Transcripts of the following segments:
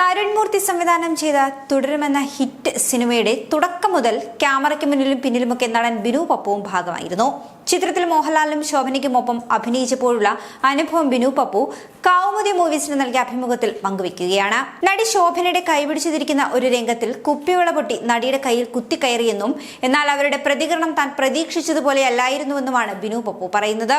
തരുൺമൂർത്തി സംവിധാനം ചെയ്ത തുടരുമെന്ന ഹിറ്റ് സിനിമയുടെ തുടക്കം മുതൽ ക്യാമറയ്ക്ക് മുന്നിലും പിന്നിലുമൊക്കെ നടൻ ബിനു പപ്പുവും ഭാഗമായിരുന്നു. ചിത്രത്തിൽ മോഹൻലാലിനും ശോഭനയ്ക്കുമൊപ്പം അഭിനയിച്ചപ്പോഴുള്ള അനുഭവം ബിനു പപ്പു കൗമുദി മൂവീസിന് നൽകിയ അഭിമുഖത്തിൽ പങ്കുവയ്ക്കുകയാണ്. നടി ശോഭനയുടെ കൈപിടിച്ചിരിക്കുന്ന ഒരു രംഗത്തിൽ കുപ്പിവള പൊട്ടി നടിയുടെ കയ്യിൽ കുത്തിക്കയറിയെന്നും എന്നാൽ അവരുടെ പ്രതികരണം താൻ പ്രതീക്ഷിച്ചതുപോലെ അല്ലായിരുന്നുവെന്നുമാണ് ബിനു പപ്പു പറയുന്നത്.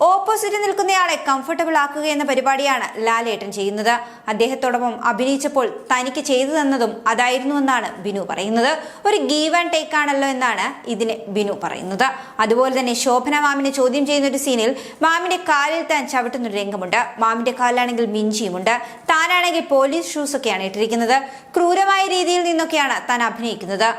ഓപ്പോസിറ്റ് നിൽക്കുന്നയാളെ കംഫർട്ടബിൾ ആക്കുക എന്ന പരിപാടിയാണ് ലാലേട്ടൻ ചെയ്യുന്നത്. അദ്ദേഹത്തോടൊപ്പം അഭിനയിച്ചപ്പോൾ തനിക്ക് ചെയ്തു തന്നതും അതായിരുന്നുവെന്നാണ് ബിനു പറയുന്നത്. ഒരു ഗീവ് ആൻഡ് ടേക്ക് ആണല്ലോ എന്നാണ് ഇതിനെ ബിനു പറയുന്നത്. അതുപോലെ തന്നെ ശോഭന മാമിനെ ചോദ്യം ചെയ്യുന്ന ഒരു സീനിൽ മാമിന്റെ കാലിൽ താൻ ചവിട്ടുന്ന രംഗമുണ്ട്. മാമിന്റെ കാലിലാണെങ്കിൽ മിഞ്ചിയുമുണ്ട്. താനാണെങ്കിൽ പോലീസ് ഷൂസ് ഒക്കെയാണ് ഇട്ടിരിക്കുന്നത്. ക്രൂരമായ രീതിയിൽ നിന്നൊക്കെയാണ് താൻ അഭിനയിക്കുന്നത്.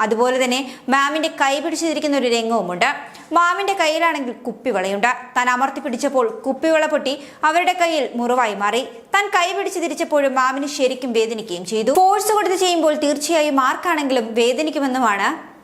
അതുപോലെ തന്നെ മാമിന്റെ കൈ പിടിച്ചിരിക്കുന്ന ഒരു രംഗവുമുണ്ട്. മാമിന്റെ കയ്യിലാണെങ്കിൽ കുപ്പിവളയുണ്ട്. താൻ അമർത്തി പിടിച്ചപ്പോൾ കുപ്പിവള പൊട്ടി അവരുടെ കയ്യിൽ മുറിവായി മാറി. താൻ കൈ പിടിച്ച് തിരിച്ചപ്പോഴും മാമിന് ശരിക്കും വേദനിക്കുകയും ചെയ്തു. ഫോഴ്സ് കൊടുത്ത് ചെയ്യുമ്പോൾ തീർച്ചയായും ആർക്കാണെങ്കിലും വേദനിക്കുമെന്നുമാണ്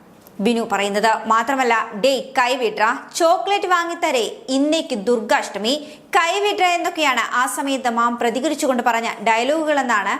ബിനു പറയുന്നത്. മാത്രമല്ല ഡേ കൈവിട്ര ചോക്ലേറ്റ് വാങ്ങിത്തരേ ഇന്നേക്ക് ദുർഗാഷ്ടമി കൈവിട്ര എന്നൊക്കെയാണ് ആ സമയത്ത് മാം പ്രതികരിച്ചുകൊണ്ട് പറഞ്ഞ ഡയലോഗുകൾ എന്നാണ്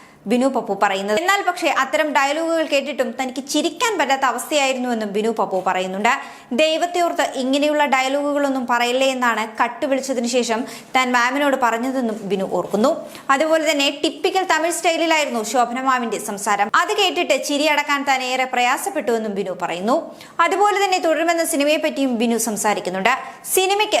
ബിനു പപ്പു പറയുന്നത്. എന്നാൽ പക്ഷേ അത്തരം ഡയലോഗുകൾ കേട്ടിട്ടും തനിക്ക് ചിരിക്കാൻ പറ്റാത്ത അവസ്ഥയായിരുന്നുവെന്നും ബിനു പപ്പു പറയുന്നുണ്ട്. ദൈവത്തെ ഓർത്ത് ഇങ്ങനെയുള്ള ഡയലോഗുകളൊന്നും പറയില്ലേ എന്നാണ് കട്ട് വിളിച്ചതിന് ശേഷം താൻ മാമിനോട് പറഞ്ഞതെന്നും ബിനു ഓർക്കുന്നു. അതുപോലെ തന്നെ ടിപ്പിക്കൽ തമിഴ് സ്റ്റൈലിലായിരുന്നു ശോഭന മാമിന്റെ സംസാരം. അത് കേട്ടിട്ട് ചിരി അടക്കാൻ താൻ ഏറെ പ്രയാസപ്പെട്ടുവെന്നും ബിനു പറയുന്നു. അതുപോലെ തന്നെ തുടരുമെന്ന സിനിമയെ പറ്റിയും ബിനു സംസാരിക്കുന്നുണ്ട്. സിനിമയ്ക്ക്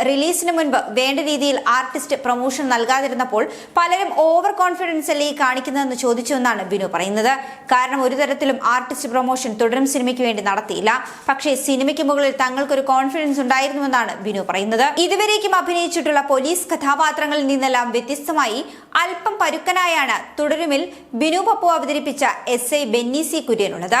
റിലീസിന് മുൻപ് വേണ്ട രീതിയിൽ ആർട്ടിസ്റ്റ് പ്രൊമോഷൻ നൽകാതിരുന്നപ്പോൾ പലരും ഓവർ കോൺഫിഡൻസ് അല്ലേ കാണിക്കുന്നതെന്ന് ചോദിച്ചു എന്നാണ് ബിനു പറയുന്നത്. കാരണം ഒരു തരത്തിലും ആർട്ടിസ്റ്റ് പ്രൊമോഷൻ തുടരും സിനിമയ്ക്ക് വേണ്ടി നടത്തിയില്ല. പക്ഷേ സിനിമയ്ക്ക് മുകളിൽ തങ്ങൾക്കൊരു കോൺഫിഡൻസ് ഉണ്ടായിരുന്നുവെന്നാണ് ബിനു പറയുന്നത്. ഇതുവരേക്കും അഭിനയിച്ചിട്ടുള്ള പോലീസ് കഥാപാത്രങ്ങളിൽ നിന്നെല്ലാം വ്യത്യസ്തമായി അല്പം പരുക്കനായാണ് തുടരുമിൽ ബിനു പപ്പു അവതരിപ്പിച്ച എസ് ഐ ബെന്നി സി കുര്യനുള്ളത്.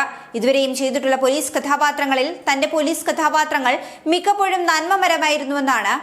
ഇതുവരെയും ചെയ്തിട്ടുള്ള പോലീസ് കഥാപാത്രങ്ങളിൽ തന്റെ പോലീസ് കഥാപാത്രങ്ങൾ മിക്കപ്പോഴും നന്മമരമായിരുന്നുവെന്നാണ്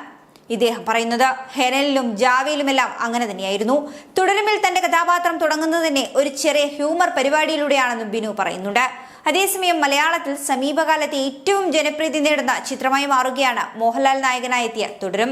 ഇദ്ദേഹം പറയുന്നത് ഹെനലിലും ജാവയിലുമെല്ലാം അങ്ങനെ തന്നെയായിരുന്നു. തുടരുമിൽ തന്റെ കഥാപാത്രം തുടങ്ങുന്നത് തന്നെ ഒരു ചെറിയ ഹ്യൂമർ പരിപാടിയിലൂടെയാണെന്നും ബിനു പറയുന്നുണ്ട്. അതേസമയം മലയാളത്തിൽ സമീപകാലത്തെ ഏറ്റവും ജനപ്രീതി നേടുന്ന ചിത്രമായി മാറുകയാണ് മോഹൻലാൽ നായകനായെത്തിയ തുടരും.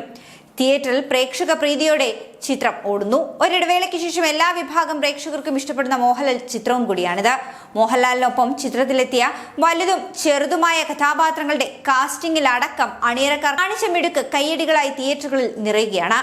തിയേറ്ററിൽ പ്രേക്ഷക പ്രീതിയോടെ ചിത്രം ഓടുന്നു. ഒരിടവേളയ്ക്ക് ശേഷം എല്ലാ വിഭാഗം പ്രേക്ഷകർക്കും ഇഷ്ടപ്പെടുന്ന മോഹൻലാൽ ചിത്രവും കൂടിയാണിത്. മോഹൻലാലിനൊപ്പം ചിത്രത്തിലെത്തിയ വലുതും ചെറുതുമായ കഥാപാത്രങ്ങളുടെ കാസ്റ്റിംഗിൽ അടക്കം അണിയറക്കാർ കാണിച്ച മിടുക്ക് കയ്യടികളായി തിയേറ്ററുകളിൽ നിറയുകയാണ്.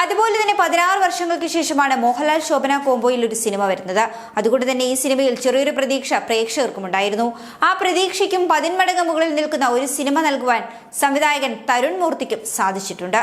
അതുപോലെ തന്നെ പതിനാറ് വർഷങ്ങൾക്ക് ശേഷമാണ് മോഹൻലാൽ ശോഭന കോംബോയിൽ ഒരു സിനിമ വരുന്നത്. അതുകൊണ്ട് തന്നെ ഈ സിനിമയിൽ ചെറിയൊരു പ്രതീക്ഷ പ്രേക്ഷകർക്കും ഉണ്ടായിരുന്നു. ആ പ്രതീക്ഷയ്ക്കും പതിന്മടങ്ങ് മുകളിൽ നിൽക്കുന്ന ഒരു സിനിമ നൽകുവാൻ സംവിധായകൻ തരുൺ മൂർത്തിക്കും സാധിച്ചിട്ടുണ്ട്.